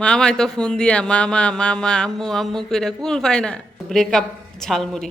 মামাই তো ফোন দিয়া মামা মামা আম্মু আম্মু কইরা কুল পায় না। ব্রেকআপ ঝালমুড়ি।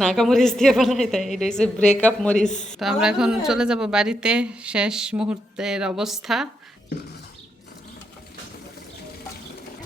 নাকা মরিচ দিয়ে বানাই তাই এটা হচ্ছে ব্রেকআপ মরিচ। তো আমরা এখন চলে যাব বাড়িতে শেষ মুহূর্তের অবস্থা।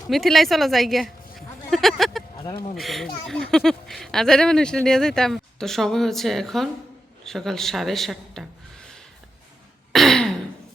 মিথিলাই চলো যাই গিয়া। আজারে মানুষ নিয়ে যাইতাম। তো সময় হচ্ছে এখন সকাল সাড়ে সাতটা।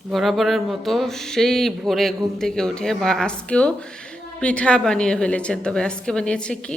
বরাবরের মতো সেই ভোরে ঘুম থেকে উঠে বা আজকেও পিঠা বানিয়ে ফেলেছেন। তবে আজকে বানিয়েছে কি?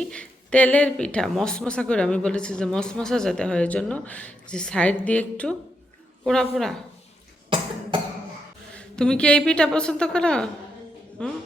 তেলের পিঠা। মশমশা করে আমি বলেছি যে মশমশা যাতে হয়, এর জন্য যে সাইড দিয়ে একটু পোড়া পোড়া। তুমি কি এই পিঠা পছন্দ করো? হুম?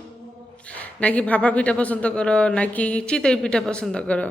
নাকি ভাপা পিঠা পছন্দ করো? নাকি চিতই পিঠা পছন্দ করো?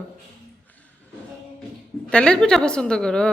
তেলের পিঠা পছন্দ করো?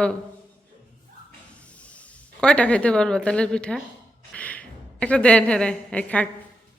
কয়টা খাইতে পারব তেলের পিঠা? একটা দেন হ্যাঁ রে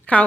খাও।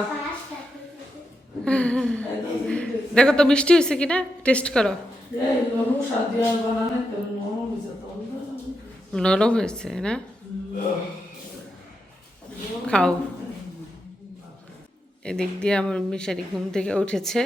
দেখো তো মিষ্টি হয়েছে কিনা টেস্ট করো। নরম হয়েছে, না? খাও। এদিক দিয়ে আমার মিশারি ঘুম থেকে উঠেছে,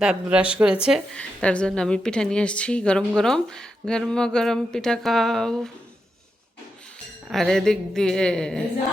দাঁত ব্রাশ করেছে, তার জন্য আমি পিঠা নিয়ে এসেছি গরম গরম। গরম গরম পিঠা খাও। আর এদিক দিয়ে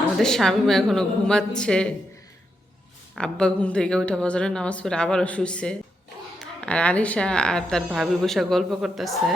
আমাদের স্বামী মা এখনও ঘুমাচ্ছে। আব্বা ঘুম থেকে উঠে বজরের নামাজ পড়ে আবারও শুইছে। আর আরিশা আর তার ভাবি বসে গল্প করতেছে।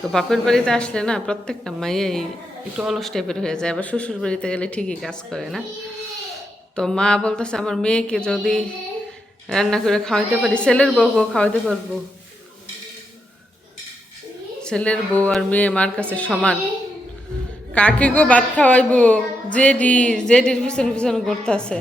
তো বাপের বাড়িতে আসলে না প্রত্যেকটা মাইয়াই একটু অলস টাইপের হয়ে যায়, আবার শ্বশুর বাড়িতে গেলে ঠিকই কাজ করে না। তো মা বলতেছে, আমার মেয়েকে যদি রান্না করে খাওয়াইতে পারি, ছেলের বউকেও খাওয়াইতে পারব। ছেলের বউ আর মেয়ে মার কাছে সমান। কাকে গো ভাত খাওয়াইবো? জেডি, জেডির পিছন পিছন করতেছে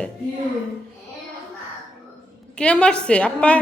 কে মারছে? আপা?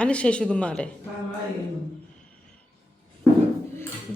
আনি সে শুধু মারে।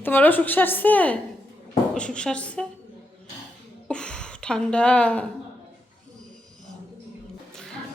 তোমার অসুখ সারছে? অসুখ সারছে? উফ, ঠান্ডা।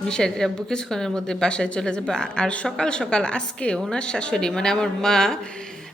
মিশাইর আব্বু কিছুক্ষণের মধ্যে বাসায় চলে যাবে। আর সকাল সকাল আজকে ওনার শাশুড়ি মানে আমার মা,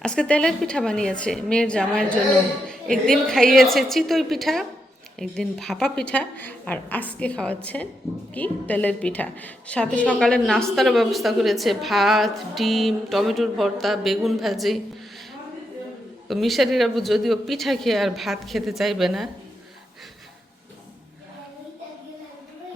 আজকে তেলের পিঠা বানিয়েছে মেয়ের জামাইয়ের জন্য। একদিন খাইয়েছে চিতই পিঠা, একদিন ভাপা পিঠা, আর আজকে খাওয়াচ্ছে কি? তেলের পিঠা। সাথে সকালের নাস্তারও ব্যবস্থা করেছে, ভাত, ডিম, টমেটোর ভর্তা, বেগুন ভাজি। তো মিশারির যদিও পিঠা খেয়ে আর ভাত খেতে চাইবে না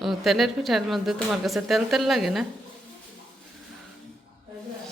ও, তেলের পিঠার মধ্যে তোমার কাছে তেল তেল লাগে না?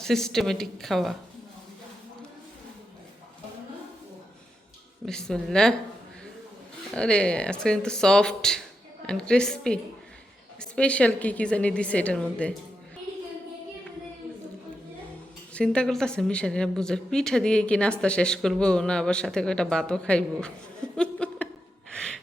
সিস্টেমেটিক খাওয়া। বিসমিল্লাহ। আরে, আজকে কিন্তু সফট অ্যান্ড ক্রিস্পি স্পেশাল কী কী জানি দিছে এটার মধ্যে। চিন্তা করতেছে মিশারিরা বুঝে পিঠা দিয়ে কি নাস্তা শেষ করব, না আবার সাথে কয়টা ভাতও খাইবো।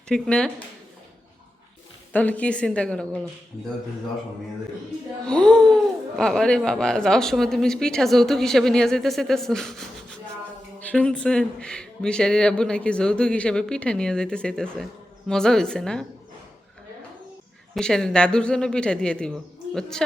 ঠিক না? তাহলে কি চিন্তা করো বলো। বাবা রে বাবা যাওয়ার সময় তুমি পিঠা যৌতুক হিসাবে নিয়ে যেতে চাইতেছো? শুনছেন? মিশারির আব্বু নাকি যৌতুক হিসাবে পিঠা নিয়ে যেতে চাইতেছে। মজা হয়েছে না? মিশারির দাদুর জন্য পিঠা দিয়ে দিব বুঝছ?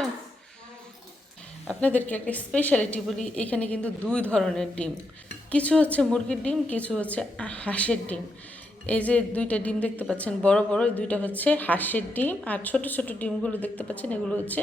আপনাদেরকে একটা স্পেশালিটি বলি এখানে কিন্তু দুই ধরনের ডিম। কিছু হচ্ছে মুরগির ডিম কিছু হচ্ছে হাঁসের ডিম। এই যে দুইটা ডিম দেখতে পাচ্ছেন, বড় বড় দুইটা হচ্ছে হাঁসের ডিম আর ছোট ছোট ডিমগুলো দেখতে পাচ্ছেন, এগুলো হচ্ছে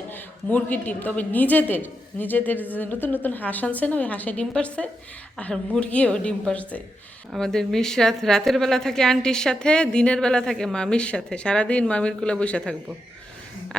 মুরগির ডিম। তবে নিজেদের নিজেদের যে নতুন নতুন হাঁস আনছে না ওই হাঁসে ডিম পারছে আর মুরগিও ডিম পারছে। আমাদের মিশরাত রাতের বেলা থাকে আন্টির সাথে, দিনের বেলা থাকে মামির সাথে। সারাদিন মামির কুলে বসে থাকব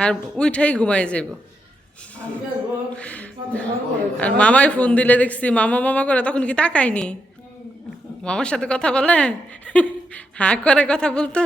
আর উইঠাই ঘুমায় যাব আর মামাই ফোন দিলে দেখছি, মামা মামা করে, তখন কি তাকায়নি? মামার সাথে কথা বলে? হ্যাঁ করে কথা বলতো?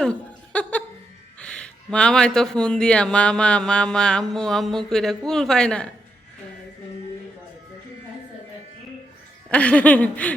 মামায় তো ফোন দিয়া, মামা মামা, আম্মু আম্মু কইরা কুল পায় না।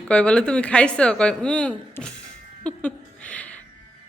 কয় বলে, তুমি খাইছো? কয় উম।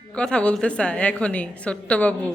কথা বলতে চায় এখনই, ছোট্ট বাবু।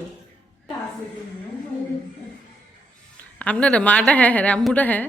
আপনারা মাটা হ্যাঁ হ্যাঁ আম্মুটা হ্যাঁ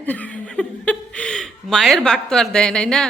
মায়ের বাক তো আর দেয় নাই না।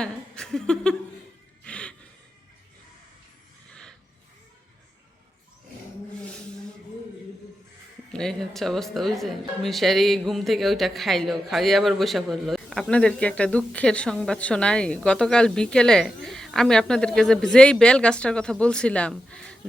এই হচ্ছে অবস্থা বুঝছে মিশারি ঘুম থেকে ওইটা খাইলো, খাইয়ে আবার বসে পড়ল। আপনাদেরকে একটা দুঃখের সংবাদ শোনাই। গতকাল বিকেলে আমি আপনাদেরকে যে যেই বেল গাছটার কথা বলছিলাম,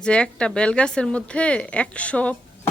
যে একটা বেল গাছের মধ্যে একশো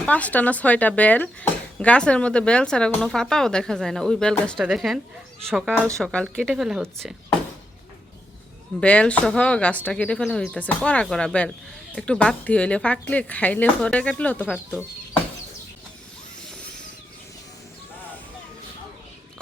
পাঁচটা না ছয়টা বেল, গাছের মধ্যে বেল ছাড়া কোনো পাতাও দেখা যায় না। ওই বেল গাছটা দেখেন, সকাল সকাল কেটে ফেলা হচ্ছে। বেল সহ গাছটা কেটে ফেলা হইতেছে করা করা বেল। একটু বাড়তি হইলে ফাঁকলে খাইলে পরে কাটলেও তো পারতো।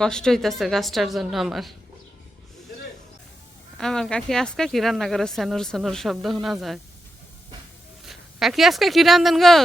কষ্ট হইতাছে গাছটার জন্য আমার। আমার কাকি আজকে কি রান্না করে সেনুর সেনুর শব্দ শোনা যায়। কাকি আজকে কি রান্ধেন গো?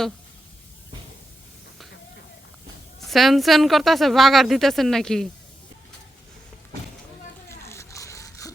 সেন সেন করতেছে, বাগার দিতেছেন নাকি?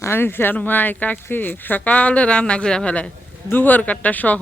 আনিসার মাই কাকি, সকালে রান্না করে ফেলে দুপুর কাটটা সহ।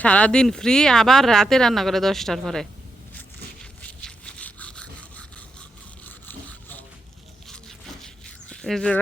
সারাদিন ফ্রি আবার রাতে রান্না করে দশটার পরে এই যে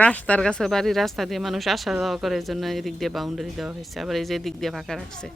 রাস্তার কাছে বাড়ি রাস্তা দিয়ে মানুষ আসা যাওয়া করে এই জন্য এদিক দিয়ে বাউন্ডারি দেওয়া হয়েছে, আবার এই যে দিক দিয়ে ফাঁকা রাখছে।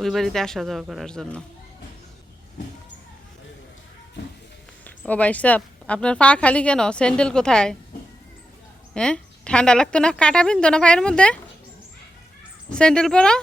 ওই বাড়িতে আসা যাওয়া করার জন্য। ও ভাই সাহ, আপনার পা খালি কেন? স্যান্ডেল কোথায়? হ্যাঁ? ঠান্ডা লাগতো না? কাটা বিনতো না পায়ের মধ্যে? স্যান্ডেল পরো।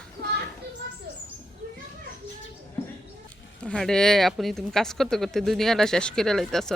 আরে, আপনি তুমি কাজ করতে করতে দুনিয়াটা শেষ করে লাইতাছ।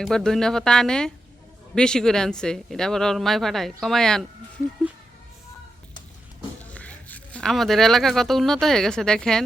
একবার ধনিয়া পাতা আনে। বেশি করে আনছে। এটা আবার ওর মায় ফাটায় কমায় আন। আমাদের এলাকা কত উন্নত হয়ে গেছে, দেখেন।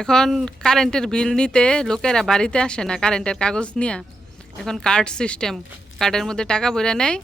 এখন কারেন্টের বিল নিতে লোকেরা বাড়িতে আসে না, কারেন্টের কাগজ নিয়ে। এখন কার্ড সিস্টেম, কার্ডের মধ্যে টাকা বইরা নেয়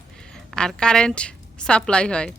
আর কারেন্ট সাপ্লাই হয়।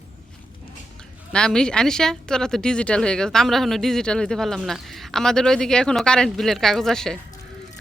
না আনিসা তোরা তো ডিজিটাল হয়ে গেছে আমরা এখনও ডিজিটাল হইতে পারলাম না। আমাদের ওইদিকে এখনও কারেন্ট বিলের কাগজ আসে,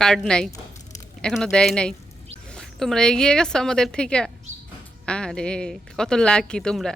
কার্ড নাই এখনও দেয় নাই। তোমরা এগিয়ে গেছো আমাদের থেকে? আরে কত লাকি তোমরা।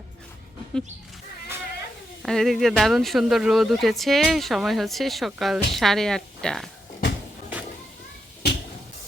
আর এদিক দিয়ে দারুণ সুন্দর রোদ উঠেছে। সময় হচ্ছে সকাল সাড়ে আটটা।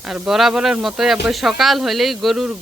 আর বরাবরের মতোই আবার সকাল হইলেই গরুর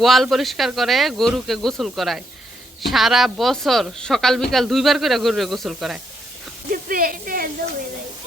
গোয়াল পরিষ্কার করে গরুকে গোসল করায়। সারা বছর সকাল বিকাল দুইবার করে গরুরে গোসল করায়।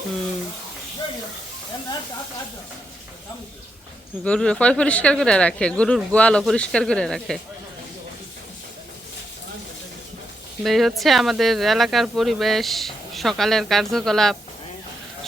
হুম। গরুর পয় পরিষ্কার করে রাখে? গরুর গোয়ালও পরিষ্কার করে রাখে। এই হচ্ছে আমাদের এলাকার পরিবেশ, সকালের কার্যকলাপ।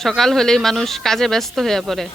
সকাল হলেই মানুষ কাজে ব্যস্ত হয়ে পড়ে।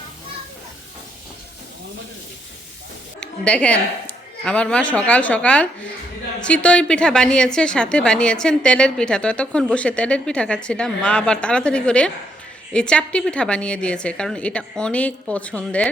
দেখেন, আমার মা সকাল সকাল চিতই পিঠা বানিয়েছে, সাথে বানিয়েছেন তেলের পিঠা। তো এতক্ষণ বসে তেলের পিঠা খাচ্ছিলাম। মা আবার তাড়াতাড়ি করে এই চাপটি পিঠা বানিয়ে দিয়েছে, কারণ এটা অনেক পছন্দের।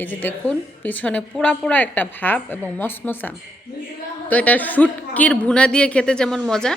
এই যে দেখুন, পিছনে পোড়া পোড়া একটা ভাব এবং মসমসা। তো এটা শুটকির ভুনা দিয়ে খেতে যেমন মজা,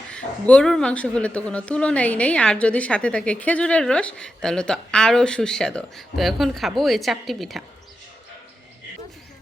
গরুর মাংস হলে তো কোনো তুলনাই নেই। আর যদি সাথে থাকে খেজুরের রস, তাহলে তো আরও সুস্বাদু। তো এখন খাব এই চাপটি পিঠা।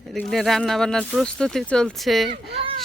এদিক দিয়ে রান্না বান্নার প্রস্তুতি চলছে,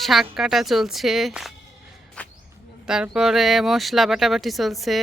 শাক কাটা চলছে, তারপরে মশলা বাটাবাটি চলছে।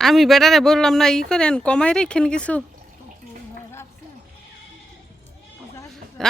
আমি বেটারে বললাম না, ই করেন কমাই রেখেন কিছু।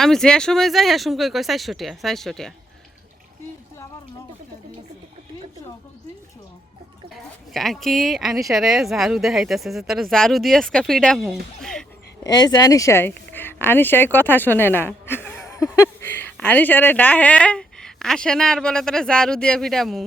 আমি যে সময় যাই হ্যাঁ সময় কই চারশো টিয়া চারশো টিয়া কাকি আনিসারে ঝাড়ু দেখাইতেছে যে তার ঝাড়ু দিয়ে আজকে ফিডামু এই যে আনিসাই আনিসাই কথা শোনে না। আনিসারে ডাহে, আসে না আর বলে তারা ঝাড়ু দিয়ে ফিডামু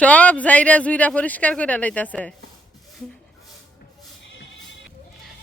সব জাইরা জুইরা পরিষ্কার করে লাইতাছে।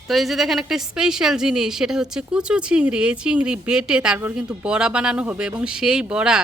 তো এই যে দেখেন একটা স্পেশাল জিনিস, সেটা হচ্ছে কুচু চিংড়ি। এই চিংড়ি বেটে তারপর কিন্তু বড়া বানানো হবে এবং সেই বড়া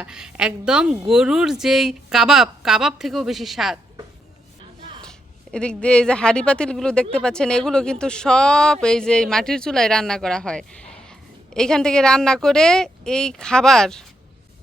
একদম গরুর যেই কাবাব কাবাব থেকেও বেশি স্বাদ। এদিক দিয়ে এই যে হাঁড়ি পাতিলগুলো দেখতে পাচ্ছেন, এগুলো কিন্তু সব এই যে মাটির চুলায় রান্না করা হয়। এইখান থেকে রান্না করে এই খাবার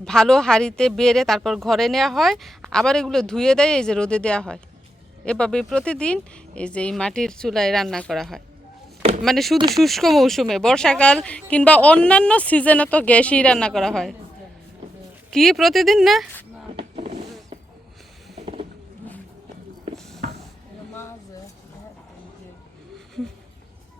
ভালো হাঁড়িতে বেড়ে তারপর ঘরে নেওয়া হয়, আবার এগুলো ধুয়ে দেয়, এই যে রোদে দেওয়া হয়। এভাবে প্রতিদিন এই যে এই মাটির চুলায় রান্না করা হয়। মানে শুধু শুষ্ক মৌসুমে, বর্ষাকাল কিংবা অন্যান্য সিজনে তো গ্যাসেই রান্না করা হয়। কি প্রতিদিন না?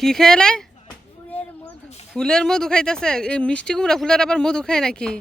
কি খেয়ে মধু ফুলের মধু খাইতেছে। এই মিষ্টি কুমড়া ফুলের আবার মধু খায় নাকি?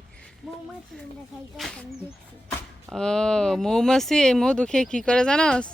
ও মৌমাছি এই মধু খেয়ে কি করে জানোস?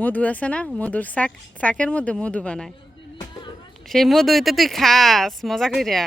মধু আছে না মধুর শাক শাকের মধ্যে মধু বানায়। সেই মধুইতে তুই খাস মজা কইরা।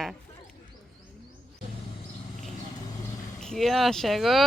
কি আসে গো?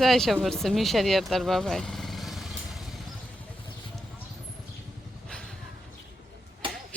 যাই সব করছে মিশারি আর তার বাবাই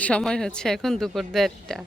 সময় হচ্ছে এখন দুপুর দেড়টা।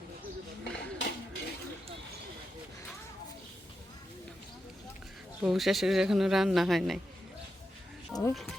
বউ শাশুড়ির এখনও রান্না হয় নাই।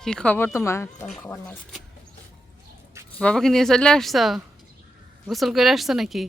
কি খবর তোমার? খবর নাই। বাবাকে নিয়ে চলে আসছো? গোসল করে আসছো নাকি?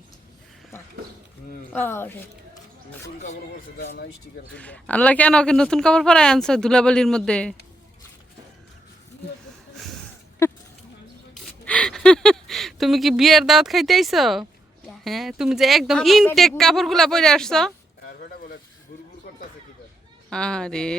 আল্লাহ কেন ওকে নতুন কাপড় পরায় আনছো ধুলাবালির মধ্যে? তুমি কি বিয়ের দাওয়াত খাইতে আইছো? হ্যাঁ তুমি যে একদম ইনটেক কাপড়গুলা পরে আসছো। আরে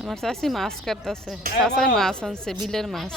আমার চাষি মাছ কাটতেছে। চাষাই মাছ আনছে বিলের মাছ।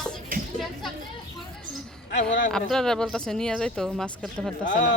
আপনারা বলতেছে নিয়ে যাই তো মাছ কাটতে পারতেছে না।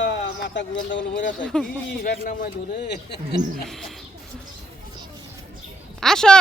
আসো।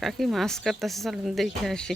কাকি মাছ কাটতেছে চলেন দেখে আসি।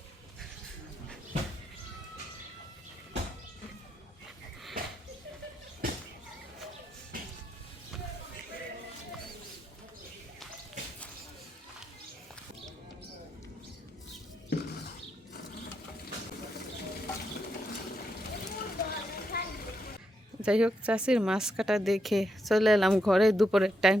যাই হোক চাষির মাছ কাটা দেখে চলে এলাম ঘরে দুপুরের টাইম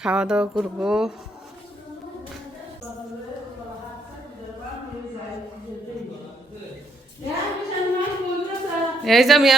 খাওয়া দাওয়া করব। এই যে আমি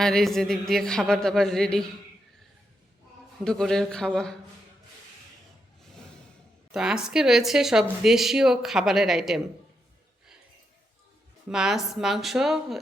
আর এই যে দিক দিয়ে খাবার দাবার রেডি দুপুরের খাওয়া। তো আজকে রয়েছে সব দেশীয় খাবারের আইটেম মাছ, মাংস,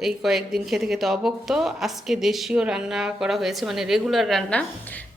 এই কয়েকদিন খেতে খেতে অবক্ত। আজকে দেশীয় রান্না করা হয়েছে মানে রেগুলার রান্না।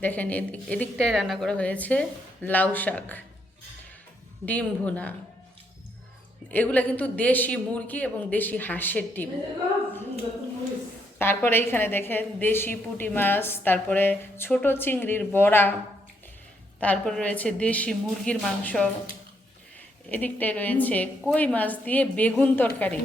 দেখেন এদিক এদিকটায় রান্না করা হয়েছে লাউ শাক, ডিম ভুনা। এগুলা কিন্তু দেশি মুরগি এবং দেশি হাঁসের ডিম। তারপরে এইখানে দেখেন, দেশি পুঁটি মাছ, তারপরে ছোট চিংড়ির বড়া, তারপরে রয়েছে দেশি মুরগির মাংস। এদিকটায় রয়েছে কই মাছ দিয়ে বেগুন তরকারি।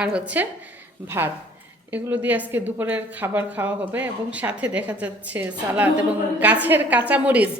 আর হচ্ছে ভাত। এগুলো দিয়ে আজকে দুপুরের খাবার খাওয়া হবে এবং সাথে দেখা যাচ্ছে সালাদ এবং গাছের কাঁচামরিচ।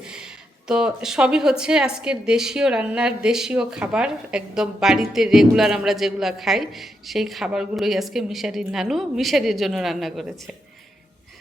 তো সবই হচ্ছে আজকের দেশীয় রান্নার দেশীয় খাবার। একদম বাড়িতে রেগুলার আমরা যেগুলো খাই সেই খাবারগুলোই আজকে মিশারির নানু মিশারির জন্য রান্না করেছে।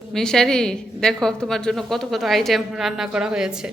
মিশারি দেখো তোমার জন্য কত কত আইটেম রান্না করা হয়েছে।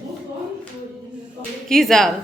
কি জাল।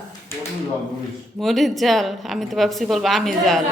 মরিচ জাল, আমি তো ভাবছি বলব আমি জাল।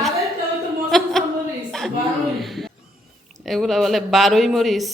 এগুলা বলে বারোই মরিচ।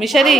মিশারি,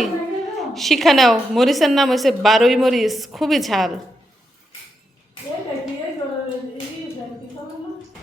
শিখা নাও, মরিচের নাম হয়েছে বারোই মরিচ, খুবই ঝাল।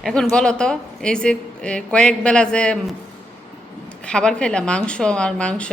এখন বলো তো, এই যে কয়েক বেলা যে খাবার খাইলা, মাংস আর মাংস,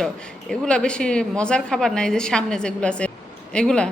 এগুলা বেশি মজার খাবার নাই যে সামনে যেগুলো আছে, এগুলা?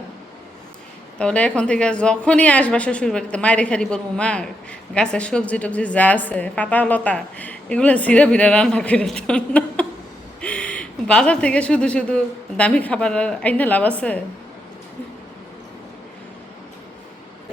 তাহলে এখন থেকে যখনই আসবা শ্বশুর বাড়িতে মায়ের খালি বলব মা গাছের সবজি টবজি যা আছে পাতা লতা এগুলো জিরা বিরা রান্না করে না। বাজার থেকে শুধু শুধু দামি খাবার আইনে লাভ আছে?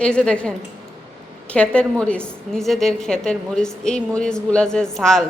এই যে দেখেন ক্ষেতের মরিচ নিজেদের ক্ষেতের মরিচ এই মরিচগুলা যে ঝাল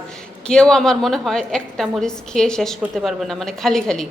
কেউ আমার মনে হয় একটা মরিচ খেয়ে শেষ করতে পারবে না মানে খালি খালি।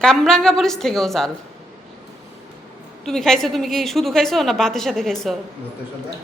কামরাঙ্গা মরিচ থেকেও ঝাল। তুমি খাইছো তুমি কি শুধু খাইছো না ভাতের সাথে খাইছো?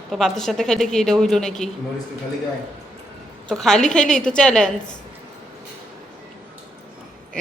তো ভাতের সাথে খাইলে কি এটা হইল নাকি? তো খালি খাইলেই তো চ্যালেঞ্জ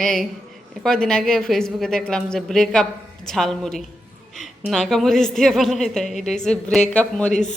এই কয়দিন আগে ফেসবুকে দেখলাম যে ব্রেকআপ ঝালমুড়ি। নাকা মরিচ দিয়ে বানাই তাই এটা হচ্ছে ব্রেকআপ মরিচ।